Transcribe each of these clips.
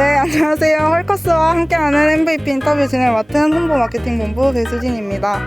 네, 안녕하세요. 헐커스와 함께하는 MVP 인터뷰 진행을 맡은 홍보 마케팅 본부 배수진입니다.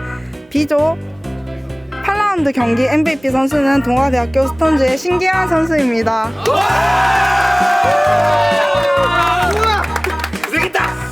B조 8라운드 경기 MVP 선수는 동아대학교 스톤즈의 신기한 선수입니다.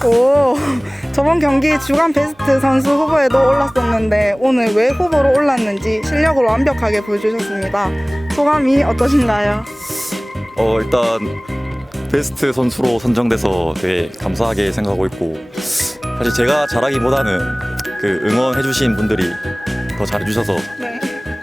오, 저번 경기 주간 베스트 선수 후보에도 올랐었는데 오늘 왜 후보로 올랐는지 실력으로 완벽하게 보여주셨습니다. 소감이 어떠신가요? 어 일단 베스트 선수로 선정돼서 되게 감사하게 생각하고 있고 사실 제가 잘하기보다는 그 응원해주신 분들이 더 잘해주셔서 네.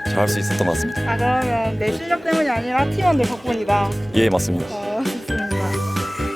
잘할 수 있었던 것 같습니다. 아 그러면 내 실력 때문이 아니라 팀원들 덕분이다. 예 맞습니다. 어, 좋습니다.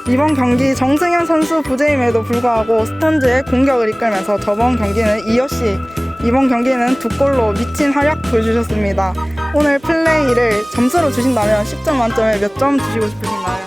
이번 경기 정승현 선수 부재임에도 불구하고 스톤즈의 공격을 이끌면서 저번 경기는 이어씨 이번 경기는 두 골로 미친 활약 보여주셨습니다. 오늘 플레이를 점수로 주신다면 10점 만점에 몇 점 주시고 싶으신가요?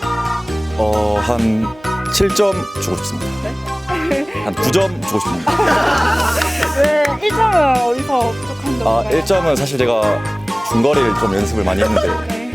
어 한 7점 주고 싶습니다. 네? 한 9점 주고 싶습니다. 왜 1점은 어디서 부족한 아 점인가요? 1점은 사실 제가 중거리를 좀 연습을 많이 했는데 네.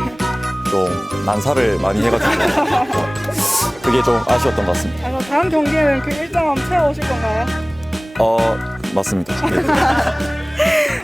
좀 난사를 많이 해가지고 그게 좀 아쉬웠던 것 같습니다. 아, 그럼 다음 경기에는 그 1점 한번 채워오실 건가요? 어 맞습니다. 네.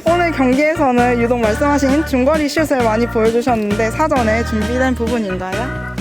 오늘 경기에서는 유독 말씀하신 중거리 슛을 많이 보여주셨는데 사전에 준비된 부분인가요?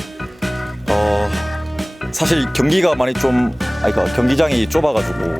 어 사실 경기가 많이 좀 아니 그러니까 경기장이 좁아가지고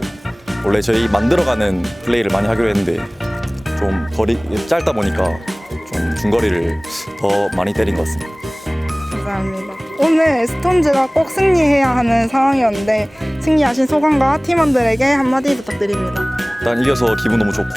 원래 저희 만들어가는 플레이를 많이 하기로 했는데 좀 거리 짧다 보니까 좀 중거리를 더 많이 때린 것 같습니다. 감사합니다. 오늘 스톤즈가 꼭 승리해야 하는 상황이었는데 승리하신 소감과 팀원들에게 한마디 부탁드립니다. 일단 이겨서 기분 너무 좋고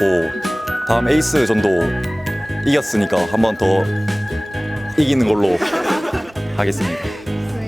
다음 에이스 전도 이겼으니까 한 번 더 이기는 걸로 하겠습니다.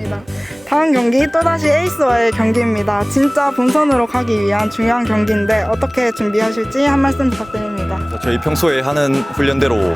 좋습니다. 다음 경기 또다시 에이스와의 경기입니다. 진짜 본선으로 가기 위한 중요한 경기인데 어떻게 준비하실지 한 말씀 부탁드립니다. 저희 평소에 하는 훈련대로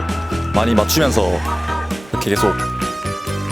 많이 맞추면서 이렇게 계속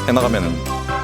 해나가면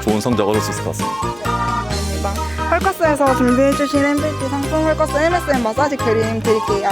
좋은 성적 얻을 수 있을 것 같습니다. 감사합니다. 헐커스에서 준비해주신 MVP 상품 헐커스 MSN 마사지 크림 드릴게요.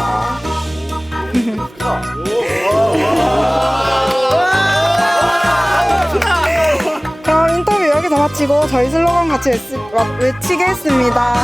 여기서 마치고 저희 슬로건 같이 외치, 외치겠습니다.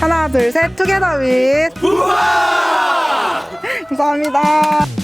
하나, 둘, 셋, 투게더 윗. 감사합니다.